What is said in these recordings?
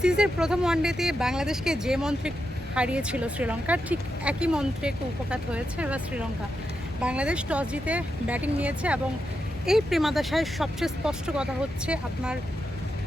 সিরিজের প্রথম ওয়ানডেতে বাংলাদেশকে যে মন্ত্রে হারিয়েছিল শ্রীলঙ্কা, ঠিক একই মন্ত্রে উপকাত হয়েছে এবার শ্রীলঙ্কা। বাংলাদেশ টস জিতে ব্যাটিং নিয়েছে এবং এই প্রেমাদাসায় সবচেয়ে স্পষ্ট কথা হচ্ছে আপনার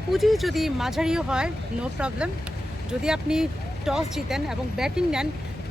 পুঁজি যদি মাঝারিও হয় নো প্রবলেম যদি আপনি টস জিতেন এবং ব্যাটিং নেন,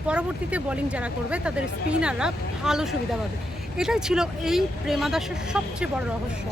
পরবর্তীতে বোলিং যারা করবে, তাদের স্পিনাররা ভালো সুবিধা পাবে। এটাই ছিল এই প্রেমা দাসের সবচেয়ে বড় রহস্য।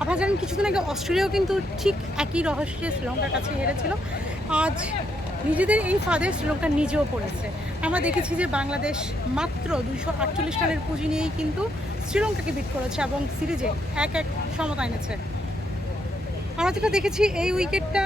আপনারা জানেন কিছুদিন আগে অস্ট্রেলিয়াও কিন্তু ঠিক একই রহস্যে শ্রীলঙ্কার কাছে হেরেছিল। আজ নিজেদের এই ফাঁদে শ্রীলঙ্কা নিজেও পড়েছে। আমরা দেখেছি যে বাংলাদেশ মাত্র দুইশো আটচল্লিশ রানের পুঁজি নিয়েই কিন্তু শ্রীলঙ্কাকে বিট করেছে এবং সিরিজে এক এক সমতা এনেছে। আমরা যেটা দেখেছি, এই উইকেটটা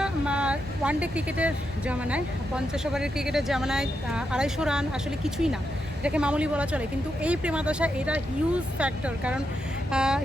ওয়ান ডে ক্রিকেটের জামানায়, পঞ্চাশ ওভারের ক্রিকেটের জামানায় আড়াইশো রান আসলে কিছুই না। এটাকে মামুলি বলা চলে। কিন্তু এই প্রেমাদশা, এটা হিউজ ফ্যাক্টর কারণ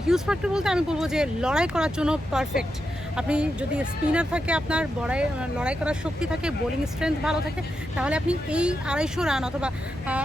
হিউজ ফ্যাক্টর বলতে আমি বলব যে, লড়াই করার জন্য পারফেক্ট আপনি যদি স্পিনার থাকে, আপনার বড়াই লড়াই করার শক্তি থাকে বোলিং স্ট্রেংথ ভালো থাকে, তাহলে আপনি এই আড়াইশো রান অথবা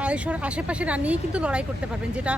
আড়াইশোর আশেপাশে রান নিয়েই কিন্তু লড়াই করতে পারবেন, যেটা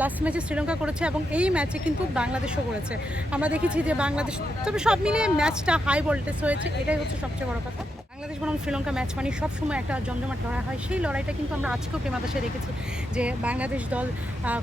লাস্ট ম্যাচে শ্রীলঙ্কা করেছে এবং এই ম্যাচে কিন্তু বাংলাদেশও করেছে। আমরা দেখেছি যে বাংলাদেশ, তবে সব মিলিয়ে ম্যাচটা হাই ভোল্টেজ হয়েছে, এটাই হচ্ছে সবচেয়ে বড় কথা। বাংলাদেশ বনাম, শ্রীলঙ্কা ম্যাচ মানে সবসময় একটা জমজমাট লড়াই হয়। সেই লড়াইটা কিন্তু আমরা আজকেও প্রেমাদেশে দেখেছি যে বাংলাদেশ দল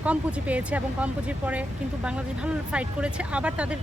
কম পুঁজি পেয়েছে এবং কম পুঁজির পরে কিন্তু বাংলাদেশ ভালো ফাইট করেছে। আবার তাদের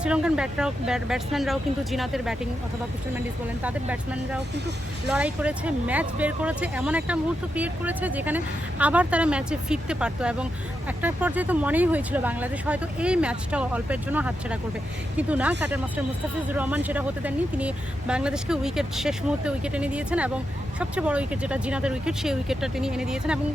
শ্রীলঙ্কান ব্যাটরাও ব্যাটসম্যানরাও কিন্তু জিনাতের ব্যাটিং অথবা কুশল ম্যান্ডিস বলেন, তাদের ব্যাটসম্যানরাও কিন্তু লড়াই করেছে ম্যাচ বের করেছে, এমন একটা মুহূর্ত ক্রিয়েট করেছে যেখানে আবার তারা ম্যাচে ফিরতে পারতো এবং একটা পর্যায়ে তো মনেই হয়েছিল বাংলাদেশ হয়তো এই ম্যাচটাও অল্পের জন্য হাতছাড়া করবে। কিন্তু না, কাটার মাস্টার মুস্তাফিজুর রহমান সেটা হতে দেননি, তিনি বাংলাদেশকে উইকেট শেষ মুহূর্তে উইকেট এনে দিয়েছেন এবং সবচেয়ে বড় উইকেট যেটা জিনাদের উইকেট সেই উইকেটটা তিনি এনে দিয়েছেন এবং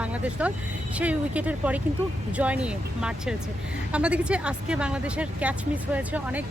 বাংলাদেশ দল সেই উইকেটের পরে কিন্তু জয় নিয়ে মাঠ ছেড়েছে। আমরা দেখেছি আজকে বাংলাদেশের ক্যাচ মিস হয়েছে, অনেক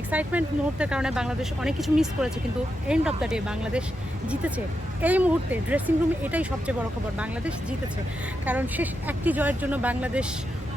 এক্সাইটমেন্ট মুহূর্তের কারণে বাংলাদেশ অনেক কিছু মিস করেছে, কিন্তু end of the day Bangladesh জিতেছে। এই মুহূর্তে ড্রেসিং রুমে এটাই সবচেয়ে বড় খবর, বাংলাদেশ জিতেছে। কারণ শেষ একটি জয়ের জন্য বাংলাদেশ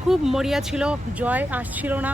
খুব মরিয়া ছিল, জয় আসছিল না।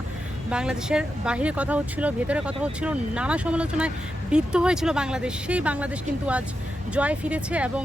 বাংলাদেশের বাহিরে কথা হচ্ছিল, ভেতরে কথা হচ্ছিল, নানা সমালোচনায় বিদ্ধ হয়েছিল বাংলাদেশ। সেই বাংলাদেশ কিন্তু আজ জয় ফিরেছে এবং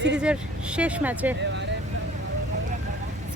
সিরিজের শেষ ম্যাচে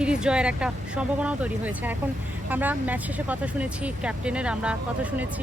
সিরিজ জয়ের একটা সম্ভাবনাও তৈরি হয়েছে। এখন আমরা ম্যাচ শেষে কথা শুনেছি ক্যাপ্টেনের, আমরা কথা শুনেছি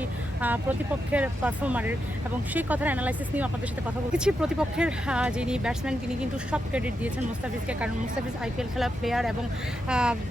প্রতিপক্ষের পারফর্মারের এবং সেই কথার অ্যানালাইসিস নিয়ে আপনাদের সাথে কথা বলছি প্রতিপক্ষের যিনি ব্যাটসম্যান তিনি কিন্তু সব ক্রেডিট দিয়েছেন মুস্তাফিজকে, কারণ মুস্তাফিজ আইপিএল খেলা প্লেয়ার এবং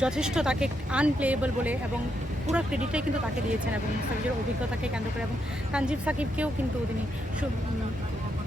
যথেষ্ট তাকে আনপ্লেয়েবল বলে এবং পুরো ক্রেডিটটাই কিন্তু তাকে দিয়েছেন এবং মুস্তাফিজের অভিজ্ঞতাকে কেন্দ্র করে এবং তানজিব সাকিবকেও কিন্তু তিনি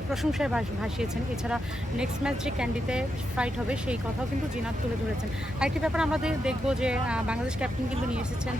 প্রশংসায় ভাস- ভাসিয়েছেন। এছাড়া নেক্সট ম্যাচ যে ক্যান্ডিতে ফাইট হবে সেই কথাও কিন্তু জিনাত তুলে ধরেছেন। আরেকটি ব্যাপার আমাদের দেখব যে বাংলাদেশ ক্যাপ্টেন কিন্তু নিয়ে এসেছেন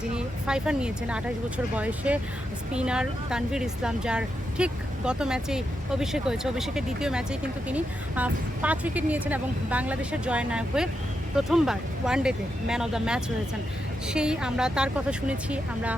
যিনি ফাইফার নিয়েছেন, আঠাশ বছর বয়সে স্পিনার তানভীর ইসলাম, যার ঠিক গত ম্যাচেই অভিষেক হয়েছে। অভিষেকের দ্বিতীয় ম্যাচেই কিন্তু তিনি পাঁচ উইকেট নিয়েছেন এবং বাংলাদেশের জয়ের নায়ক হয়ে প্রথমবার ওয়ানডেতে ম্যান অফ দ্য ম্যাচ হয়েছেন। সেই আমরা তার কথা শুনেছি, আমরা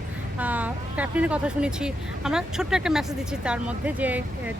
ক্যাপ্টেনের কথা শুনেছি। আমরা ছোট্ট একটা মেসেজ দিচ্ছি তার মধ্যে যে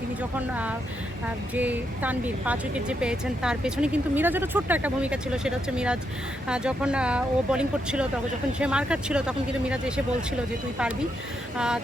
তিনি যখন যে তানবীর পাঁচ উইকেট যে পেয়েছেন তার পেছনে কিন্তু মিরাজেরও ছোট্ট একটা ভূমিকা ছিল। সেটা হচ্ছে মিরাজ যখন ও বোলিং করছিল তখন যখন সে মার্কার ছিল, তখন কিন্তু মিরাজ এসে বলছিল যে, তুই পারবি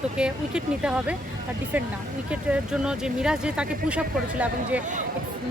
তোকে উইকেট নিতে হবে ডিফেন্ড না। উইকেটের জন্য যে মিরাজ যে তাকে পুশ আপ করেছিল এবং যে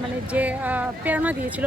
মানে যে প্রেরণা দিয়েছিল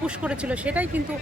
পুশ করেছিল, সেটাই কিন্তু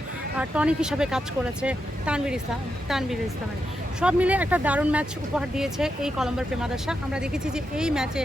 টনিক হিসাবে কাজ করেছে তানবির ইসলাম তানবির ইসলামের। সব মিলে একটা দারুণ ম্যাচ উপহার দিয়েছে এই কলম্বার প্রেমাদাসা আমরা দেখেছি যে এই ম্যাচে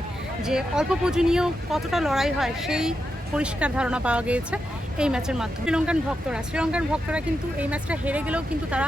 যে অল্প পূজনীয় কতটা লড়াই হয়, সেই পরিষ্কার ধারণা পাওয়া গিয়েছে এই ম্যাচের মাধ্যমে। শ্রীলঙ্কান ভক্তরা শ্রীলঙ্কান ভক্তরা কিন্তু এই ম্যাচটা হেরে গেলেও কিন্তু তারা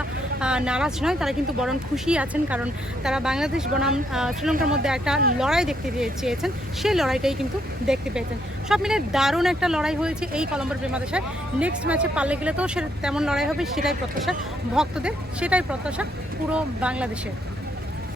নারাজ নয়, তারা কিন্তু বরং খুশি আছেন, কারণ তারা বাংলাদেশ বনাম শ্রীলঙ্কার মধ্যে একটা লড়াই দেখতে চেয়েছেন, সেই লড়াইটাই কিন্তু দেখতে পেয়েছেন। সব মিলে দারুণ একটা লড়াই হয়েছে এই কলম্বোর প্রেমাদেশায়। নেক্সট ম্যাচে পারলে গেলে তো সে তেমন লড়াই হবে, সেটাই প্রত্যাশা ভক্তদের, সেটাই প্রত্যাশা পুরো বাংলাদেশের।